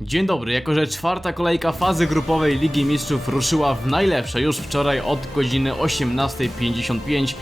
Dzień dobry, jako że czwarta kolejka fazy grupowej Ligi Mistrzów ruszyła w najlepsze już wczoraj od godziny 18.55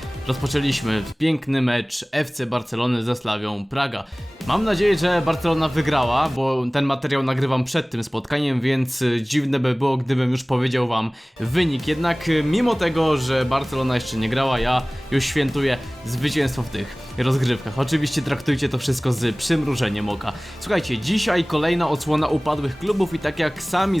rozpoczęliśmy piękny mecz FC Barcelony ze Slawią Praga. Mam nadzieję, że Barcelona wygrała, bo ten materiał nagrywam przed tym spotkaniem, więc dziwne by było, gdybym już powiedział wam wynik. Jednak y, mimo tego, że Barcelona jeszcze nie grała, ja już świętuję zwycięstwo w tych rozgrywkach. Oczywiście traktujcie to wszystko z przymrużeniem oka. Słuchajcie, dzisiaj kolejna odsłona upadłych klubów i tak jak sami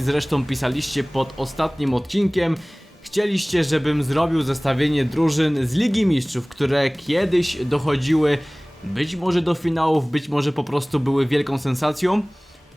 zresztą pisaliście pod ostatnim odcinkiem, Chcieliście, żebym zrobił zestawienie drużyn z Ligi Mistrzów, które kiedyś dochodziły być może do finałów, być może po prostu były wielką sensacją,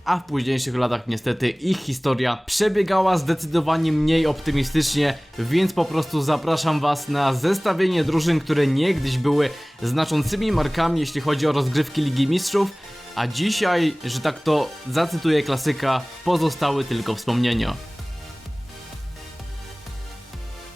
a w późniejszych latach niestety ich historia przebiegała zdecydowanie mniej optymistycznie, więc po prostu zapraszam Was na zestawienie drużyn, które niegdyś były znaczącymi markami, jeśli chodzi o rozgrywki Ligi Mistrzów, a dzisiaj, że tak to zacytuję klasyka, pozostały tylko wspomnienia.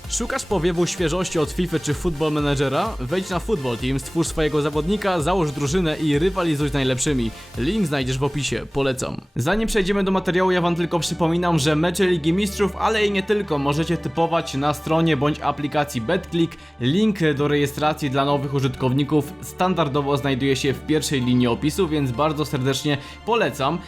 Szukasz powiewu świeżości od FIFA czy Football Managera? Wejdź na Football Team, stwórz swojego zawodnika, załóż drużynę i rywalizuj z najlepszymi. Link znajdziesz w opisie, polecam. Zanim przejdziemy do materiału, ja wam tylko przypominam, że mecze Ligi Mistrzów, ale i nie tylko, możecie typować na stronie bądź aplikacji BetClick. Link do rejestracji dla nowych użytkowników standardowo znajduje się w pierwszej linii opisu, więc bardzo serdecznie polecam.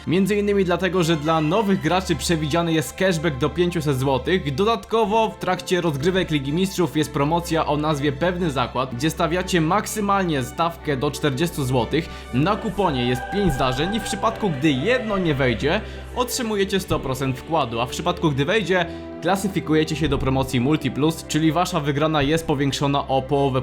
Między innymi dlatego, że dla nowych graczy przewidziany jest cashback do 500 zł. Dodatkowo w trakcie rozgrywek Ligi Mistrzów jest promocja o nazwie Pewny Zakład, gdzie stawiacie maksymalnie stawkę do 40 zł. Na kuponie jest 5 zdarzeń i w przypadku gdy jedno nie wejdzie, otrzymujecie 100% wkładu, a w przypadku gdy wejdzie, klasyfikujecie się do promocji Multi Plus, czyli wasza wygrana jest powiększona o połowę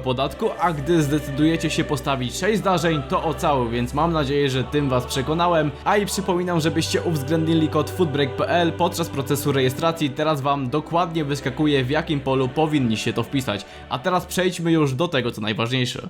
podatku, a gdy zdecydujecie się postawić 6 zdarzeń, to o cały, więc mam nadzieję, że tym was przekonałem. A i przypominam, żebyście uwzględnili kod foodbreak.pl podczas procesu rejestracji. Teraz wam dokładnie wyskakuje w jakim polu powinniście to wpisać. A teraz przejdźmy już do tego, co najważniejsze.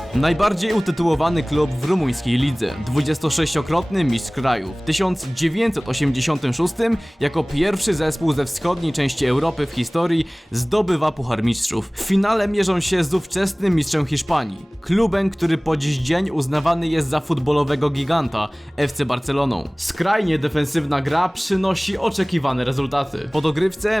Najbardziej utytułowany klub w rumuńskiej lidze, 26-krotny mistrz kraju. W 1986 jako pierwszy zespół ze wschodniej części Europy w historii zdobywa Puchar Mistrzów. W finale mierzą się z ówczesnym mistrzem Hiszpanii, klubem, który po dziś dzień uznawany jest za futbolowego giganta FC Barceloną. Skrajnie defensywna gra przynosi oczekiwane rezultaty. Po dogrywce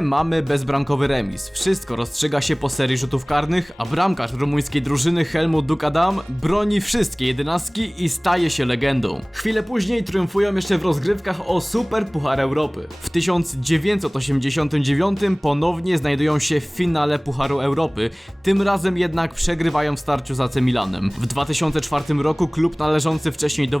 mamy bezbramkowy remis. Wszystko rozstrzyga się po serii rzutów karnych, a bramkarz rumuńskiej drużyny Helmut Dukadam broni wszystkie jedenastki i staje się legendą. Chwilę później triumfują jeszcze w rozgrywkach o Super Puchar Europy. W 1989 ponownie znajdują się w finale Pucharu Europy, tym razem jednak przegrywają w starciu z AC Milanem. W 2004 roku klub należący wcześniej do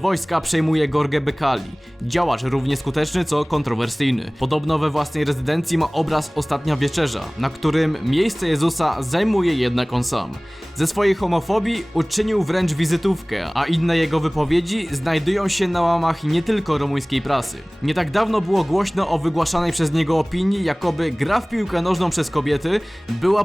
wojska przejmuje Gorgę Bekali, działacz równie skuteczny co kontrowersyjny. Podobno we własnej rezydencji ma obraz Ostatnia Wieczerza, na którym miejsce Jezusa zajmuje jednak on sam. Ze swojej homofobii uczynił wręcz wizytówkę, a inne jego wypowiedzi znajdują się na łamach nie tylko rumuńskiej prasy. Nie tak dawno było głośno o wygłaszanej przez niego opinii, jakoby gra w piłkę nożną przez kobiety była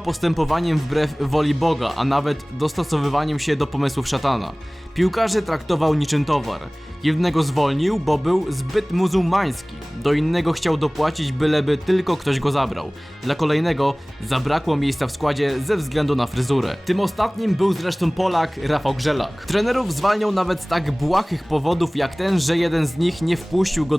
postępowaniem wbrew woli Boga, a nawet dostosowywaniem się do pomysłów szatana. Piłkarzy traktował niczym towar. Jednego zwolnił, bo był zbyt muzułmański. Do innego chciał dopłacić, byleby tylko ktoś go zabrał. Dla kolejnego zabrakło miejsca w składzie ze względu na fryzurę. Tym ostatnim był zresztą Polak Rafał Grzelak. Trenerów zwalniał nawet z tak błahych powodów jak ten, że jeden z nich nie wpuścił go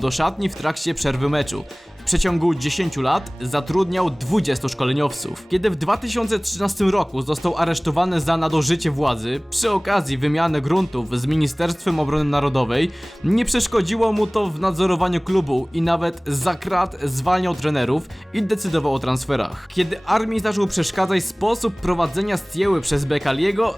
do szatni w trakcie przerwy meczu. W przeciągu 10 lat zatrudniał 20 szkoleniowców. Kiedy w 2013 roku został aresztowany za nadużycie władzy przy okazji wymiany gruntów z Ministerstwem Obrony Narodowej, nie przeszkodziło mu to w nadzorowaniu klubu i nawet za krat zwalniał trenerów i decydował o transferach. Kiedy armii zaczął przeszkadzać sposób prowadzenia stieły przez Bekaliego,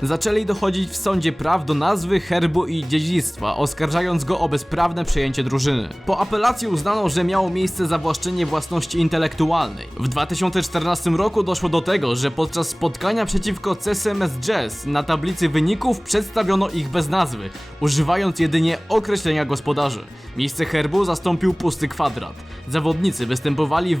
zaczęli dochodzić w sądzie praw do nazwy, herbu i dziedzictwa, oskarżając go o bezprawne przejęcie drużyny. Po apelacji uznano, że miało miejsce zawłaszczenie własności intelektualnej. W 2014 roku doszło do tego, że podczas spotkania przeciwko CSMS Jazz na tablicy wyników przedstawiono ich bez nazwy, używając jedynie określenia gospodarzy. Miejsce herbu zastąpił pusty kwadrat. Zawodnicy występowali w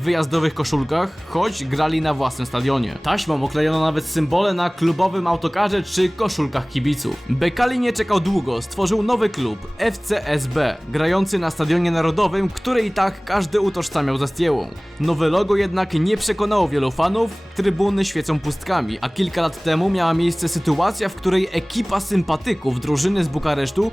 wyjazdowych koszulkach, choć grali na własnym stadionie. Taśmą oklejono nawet symbole na klubowym autokarze czy koszulkach kibiców. Bekali nie czekał długo, stworzył nowy klub FCSB, grający na stadionie narodowym, który i tak każdy utożsamia ze Stiełą. Nowe logo jednak nie przekonało wielu fanów, trybuny świecą pustkami, a kilka lat temu miała miejsce sytuacja, w której ekipa sympatyków drużyny z Bukaresztu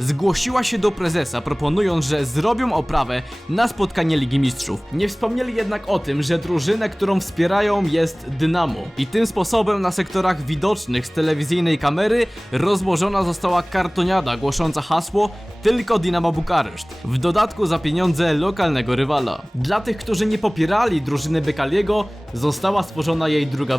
zgłosiła się do prezesa, proponując, że zrobią oprawę na spotkanie Ligi Mistrzów. Nie wspomnieli jednak o tym, że drużynę, którą wspierają jest Dynamo. I tym sposobem na sektorach widocznych z telewizyjnej kamery rozłożona została kartoniada głosząca hasło tylko Dynamo Bukareszt. W dodatku za pieniądze lokalnego rywala. Dla tych, którzy nie popierali drużyny Bekaliego, została stworzona jej druga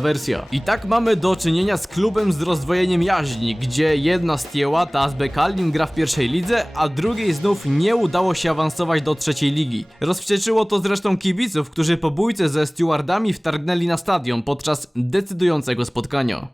wersja. I tak mamy do czynienia z klubem z rozdwojeniem jaźni, gdzie jedna stieła, ta z Bekalim gra w pierwszej lidze, a drugiej znów nie udało się awansować do trzeciej ligi. Rozwścieczyło to zresztą kibiców, którzy po bójce ze stewardami wtargnęli na stadion podczas decydującego spotkania.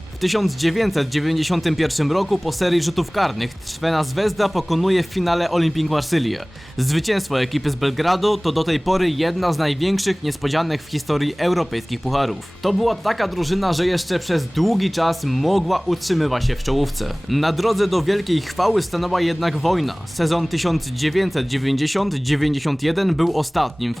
1991 roku po serii rzutów karnych Trzwena Zvezda pokonuje w finale Olympique Marsylię. Zwycięstwo ekipy z Belgradu to do tej pory jedna z największych niespodzianek w historii europejskich pucharów. To była taka drużyna, że jeszcze przez długi czas mogła utrzymywać się w czołówce. Na drodze do wielkiej chwały stanęła jednak wojna. Sezon 1990-91 był ostatnim, w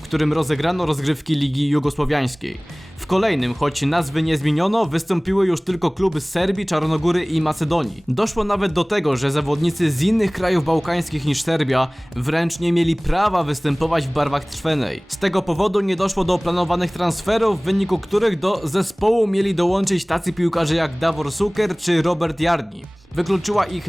którym rozegrano rozgrywki Ligi Jugosłowiańskiej. W kolejnym, choć nazwy nie zmieniono, wystąpiły już tylko kluby z Serbii, Czarnogóry i Macedonii. Doszło nawet do tego, że zawodnicy z innych krajów bałkańskich niż Serbia wręcz nie mieli prawa występować w barwach trwenej. Z tego powodu nie doszło do planowanych transferów, w wyniku których do zespołu mieli dołączyć tacy piłkarze jak Davor Suker czy Robert Jarni. Wykluczyła ich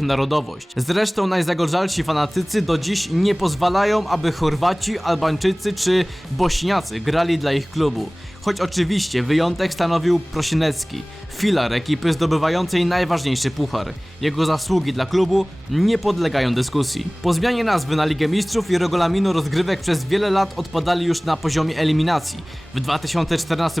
narodowość. Zresztą najzagorzalsi fanatycy do dziś nie pozwalają, aby Chorwaci, Albańczycy czy Bośniacy grali dla ich klubu. Choć oczywiście wyjątek stanowił Prosinecki, filar ekipy zdobywającej najważniejszy puchar. Jego zasługi dla klubu nie podlegają dyskusji. Po zmianie nazwy na Ligę Mistrzów i regulaminu rozgrywek przez wiele lat odpadali już na poziomie eliminacji. W 2014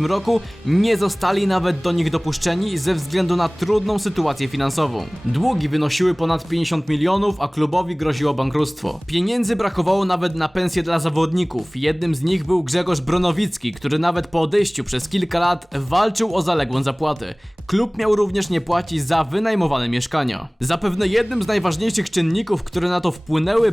roku nie zostali nawet do nich dopuszczeni ze względu na trudną sytuację finansową. Długi wynosiły ponad 50 milionów, a klubowi groziło bankructwo. Pieniędzy brakowało nawet na pensje dla zawodników. Jednym z nich był Grzegorz Bronowicki, który nawet po odejściu przez kilka lat walczył o zaległą zapłatę. Klub miał również nie płacić za wynajmowane mieszkania. Zapewne jednym z najważniejszych czynników, które na to wpłynęły,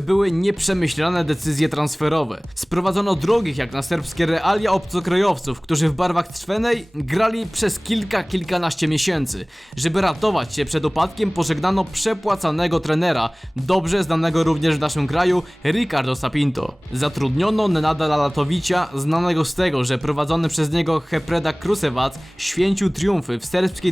były nieprzemyślane decyzje transferowe. Sprowadzono drogich jak na serbskie realia obcokrajowców, którzy w barwach trwenej grali przez kilka, kilkanaście miesięcy. Żeby ratować się przed upadkiem, pożegnano przepłacanego trenera, dobrze znanego również w naszym kraju, Ricardo Sapinto. Zatrudniono Nenada Lalatowicia, znanego z tego, że prowadzony przez niego Hepreda Krusevac święcił triumfy w serbskiej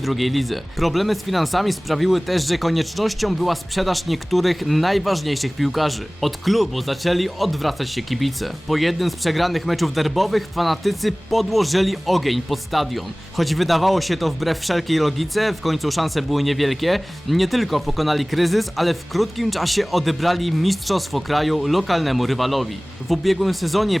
drugiej lidze. Problemy z finansami sprawiły też, że koniecznością była sprzedaż niektórych najważniejszych piłkarzy. Od klubu zaczęli odwracać się kibice. Po jednym z przegranych meczów derbowych fanatycy podłożyli ogień pod stadion. Choć wydawało się to wbrew wszelkiej logice, w końcu szanse były niewielkie, nie tylko pokonali kryzys, ale w krótkim czasie odebrali mistrzostwo kraju lokalnemu rywalowi. W ubiegłym sezonie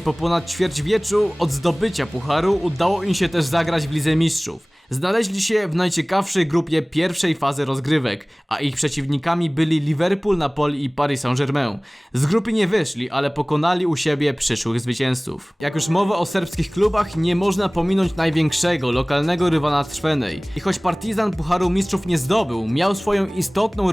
po ponad ćwierćwieczu od zdobycia pucharu udało im się też zagrać w Lidze Mistrzów. Znaleźli się w najciekawszej grupie pierwszej fazy rozgrywek, a ich przeciwnikami byli Liverpool, Napoli i Paris Saint-Germain. Z grupy nie wyszli, ale pokonali u siebie przyszłych zwycięzców. Jak już mowa o serbskich klubach, nie można pominąć największego, lokalnego rywala Trwenej. I choć Partizan Pucharu Mistrzów nie zdobył, miał swoją istotną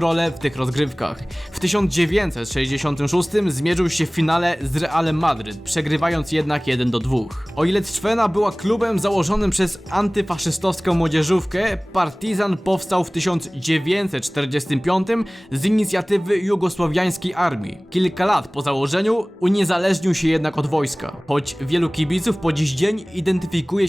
rolę w tych rozgrywkach. W 1966 zmierzył się w finale z Realem Madryt, przegrywając jednak 1 do 2. O ile Trzwena była klubem założonym przez antyfaszystowską młodzieżówkę, Partizan powstał w 1945 z inicjatywy jugosłowiańskiej armii. Kilka lat po założeniu uniezależnił się jednak od wojska, choć wielu kibiców po dziś dzień identyfikuje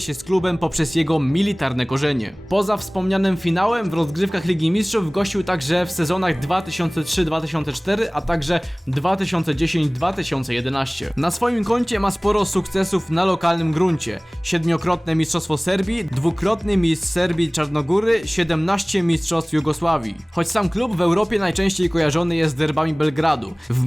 się z klubem poprzez jego militarne korzenie. Poza wspomnianym finałem w rozgrywkach Ligi Mistrzów gościł także w sezonach 2003-2004, a także 2010-2011. Na swoim koncie ma sporo sukcesów na lokalnym gruncie. Siedmiokrotne Mistrzostwo Serbii, dwukrotny mistrz Serbii Czarnogóry, 17 mistrzostw Jugosławii. Choć sam klub w Europie najczęściej kojarzony jest z derbami Belgradu. W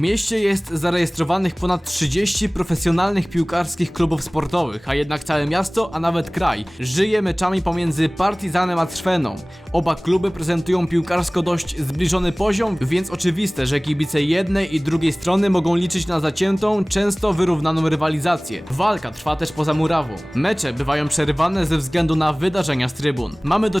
mieście jest zarejestrowanych ponad 30 profesjonalnych piłkarskich klubów sportowych, a jednak całe miasto, a nawet kraj, żyje meczami pomiędzy Partizanem a Trweną. Oba kluby prezentują piłkarsko dość zbliżony poziom, więc oczywiste, że kibice jednej i drugiej strony mogą liczyć na zaciętą, często wyrównaną rywalizację. Walka trwa też poza murawą. Mecze bywają przerywane ze względu na wydarzenia z trybun. Mamy do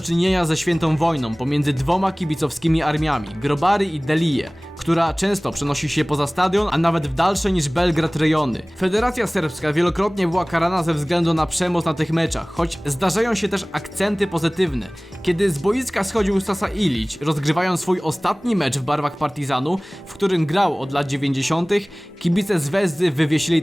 czynienia ze świętą wojną pomiędzy dwoma kibicowskimi armiami, Grobary i Delije, która często przenosi się poza stadion, a nawet w dalsze niż Belgrad rejony. Federacja Serbska wielokrotnie była karana ze względu na przemoc na tych meczach, choć zdarzają się też akcenty pozytywne. Kiedy z boiska schodził Sasa Ilić, rozgrywając swój ostatni mecz w barwach Partizanu, w którym grał od lat 90., kibice z Wezdy wywiesili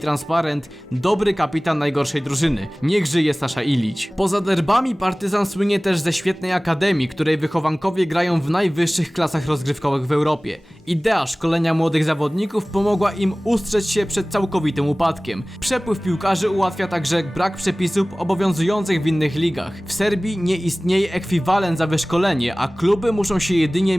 transparent Dobry kapitan najgorszej drużyny. Niech żyje Sasza Ilić. Poza derbami Partyzan słynie też ze świetnej akademii, której wychowankowie grają w najwyższych klasach rozgrywkowych w Europie. Idea szkolenia młodych zawodników pomogła im ustrzec się przed całkowitym upadkiem. Przepływ piłkarzy ułatwia także brak przepisów obowiązujących w innych ligach. W Serbii nie istnieje ekwiwalent za wyszkolenie, a kluby muszą się jedynie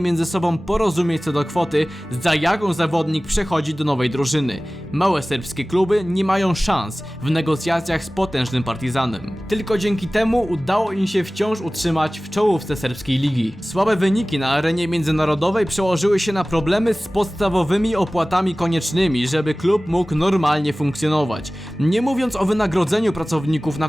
między sobą porozumieć co do kwoty, za jaką zawodnik przechodzi do nowej drużyny. Małe serbskie kluby nie mają szans w negocjacjach z potężnym Partizanem. Tylko dzięki temu udało im się wciąż utrzymać w czołówce serbskiej ligi. Słabe wyniki na arenie międzynarodowej przełożyły się na problemy z podstawowymi opłatami koniecznymi, żeby klub mógł normalnie funkcjonować. Nie mówiąc o wynagrodzeniu pracowników, na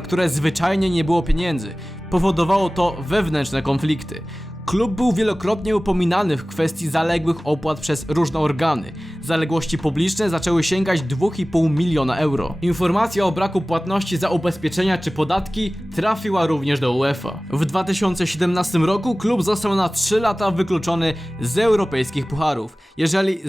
które zwyczajnie nie było pieniędzy. Powodowało to wewnętrzne konflikty. Klub był wielokrotnie upominany w kwestii zaległych opłat przez różne organy. Zaległości publiczne zaczęły sięgać 2,5 miliona euro. Informacja o braku płatności za ubezpieczenia czy podatki trafiła również do UEFA. W 2017 roku klub został na 3 lata wykluczony z europejskich pucharów, jeżeli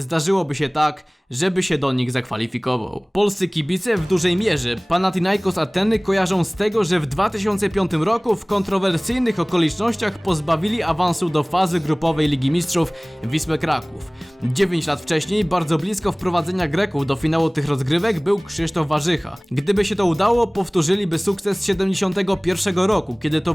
zdarzyłoby się tak, żeby się do nich zakwalifikował. Polscy kibice w dużej mierze Panathinaikos Ateny kojarzą z tego, że w 2005 roku w kontrowersyjnych okolicznościach pozbawili awansu do fazy grupowej Ligi Mistrzów Wisłę Kraków. 9 lat wcześniej, bardzo blisko wprowadzenia Greków do finału tych rozgrywek był Krzysztof Warzycha. Gdyby się to udało, powtórzyliby sukces z 71 roku, kiedy to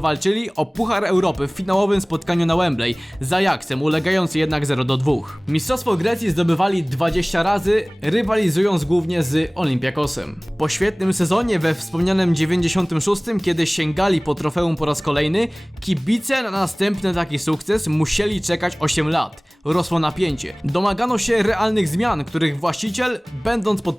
walczyli o Puchar Europy w finałowym spotkaniu na Wembley z Ajaxem, ulegając jednak 0 do 2. Mistrzostwo Grecji zdobywali 20 razy, rywalizując głównie z Olympiakosem. Po świetnym sezonie we wspomnianym 96, kiedy sięgali po trofeum po raz kolejny, kibice na następny taki sukces musieli czekać 8 lat. Rosło napięcie. Domagano się realnych zmian, których właściciel, będąc pod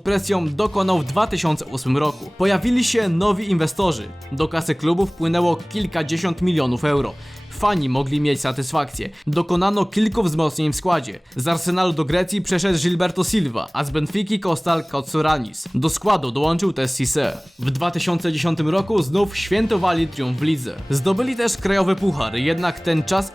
presją, dokonał w 2008 roku. Pojawili się nowi inwestorzy. Do kasy klubu wpłynęło kilkadziesiąt milionów euro. Fani mogli mieć satysfakcję. Dokonano kilku wzmocnień w składzie. Z Arsenalu do Grecji przeszedł Gilberto Silva, a z Benfiki Kostal Kotsuranis. Do składu dołączył też Cisse. W 2010 roku znów świętowali triumf w lidze. Zdobyli też krajowy puchar, jednak ten czas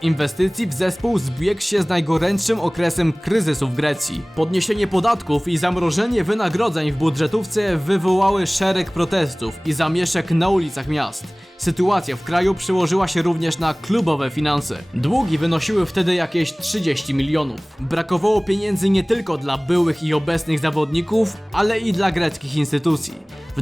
inwestycji w zespół zbiegł się z najgorętszym okresem kryzysu w Grecji. Podniesienie podatków i zamrożenie wynagrodzeń w budżetówce wywołały szereg protestów i zamieszek na ulicach miast. Sytuacja w kraju przełożyła się również na klubowe finanse. Długi wynosiły wtedy jakieś 30 milionów. Brakowało pieniędzy nie tylko dla byłych i obecnych zawodników, ale i dla greckich instytucji. W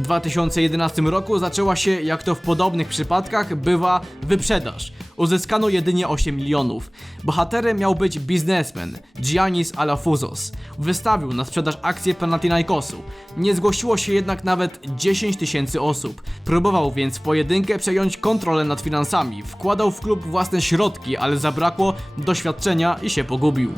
2011 roku zaczęła się, jak to w podobnych przypadkach bywa, wyprzedaż. Uzyskano jedynie 8 milionów. Bohaterem miał być biznesmen Giannis Alafouzos. Wystawił na sprzedaż akcje Panathinaikosu. Nie zgłosiło się jednak nawet 10 tysięcy osób. Próbował więc w pojedynkę przejąć kontrolę nad finansami. Wkładał w klub własne środki, ale zabrakło doświadczenia i się pogubił.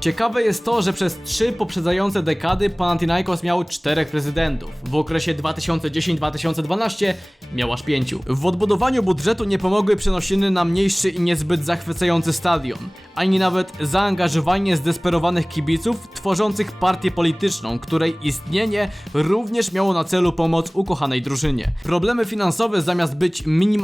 Ciekawe jest to, że przez trzy poprzedzające dekady Panathinaikos miał czterech prezydentów. W okresie 2010-2012 miał aż pięciu. W odbudowaniu budżetu nie pomogły przenosiny na mniejszy i niezbyt zachwycający stadion, ani nawet zaangażowanie zdesperowanych kibiców tworzących partię polityczną, której istnienie również miało na celu pomoc ukochanej drużynie. Problemy finansowe zamiast być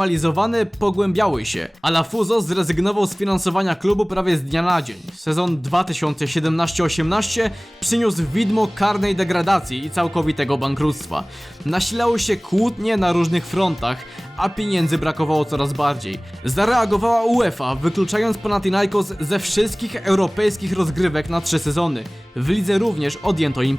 minimalizowane pogłębiały się, a Lafuzo zrezygnował z finansowania klubu prawie z dnia na dzień. Sezon 2017-18 przyniósł widmo karnej degradacji i całkowitego bankructwa. Nasilały się kłótnie na różnych frontach, a pieniędzy brakowało coraz bardziej. Zareagowała UEFA, wykluczając Panathinaikos ze wszystkich europejskich rozgrywek na trzy sezony. W lidze również odjęto im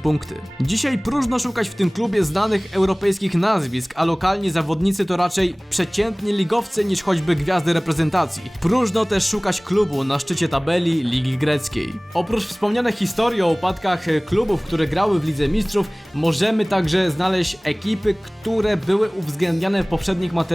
punkty. Dzisiaj próżno szukać w tym klubie znanych europejskich nazwisk, a lokalni zawodnicy to raczej przeciętni ligowcy niż choćby gwiazdy reprezentacji. Próżno też szukać klubu na szczycie tabeli Ligi Greckiej. Oprócz wspomnianych historii o upadkach klubów, które grały w Lidze Mistrzów, możemy także znaleźć ekipy, które były uwzględniane w poprzednich materiałach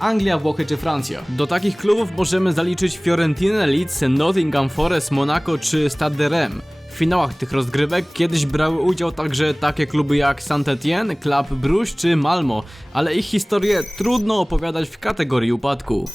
Anglia, Włochy czy Francja. Do takich klubów możemy zaliczyć Fiorentinę, Leeds, Nottingham Forest, Monaco czy Stade de Reims. W finałach tych rozgrywek kiedyś brały udział także takie kluby jak Saint-Étienne, Club Bruges czy Malmo, ale ich historię trudno opowiadać w kategorii upadku.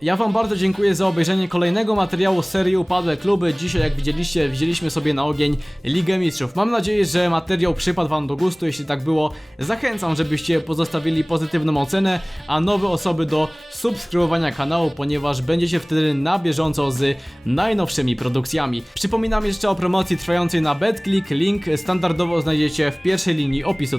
Ja wam bardzo dziękuję za obejrzenie kolejnego materiału serii Upadłe Kluby. Dzisiaj, jak widzieliście, wzięliśmy sobie na ogień Ligę Mistrzów. Mam nadzieję, że materiał przypadł wam do gustu. Jeśli tak było, zachęcam, żebyście pozostawili pozytywną ocenę, a nowe osoby do subskrybowania kanału, ponieważ będziecie wtedy na bieżąco z najnowszymi produkcjami. Przypominam jeszcze o promocji trwającej na BetClick. Link standardowo znajdziecie w pierwszej linii opisu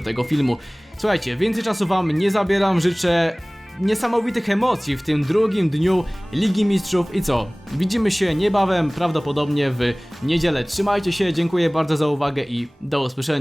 tego filmu. Słuchajcie, więcej czasu wam nie zabieram, życzę niesamowitych emocji w tym drugim dniu Ligi Mistrzów i co? Widzimy się niebawem, prawdopodobnie w niedzielę. Trzymajcie się, dziękuję bardzo za uwagę i do usłyszenia.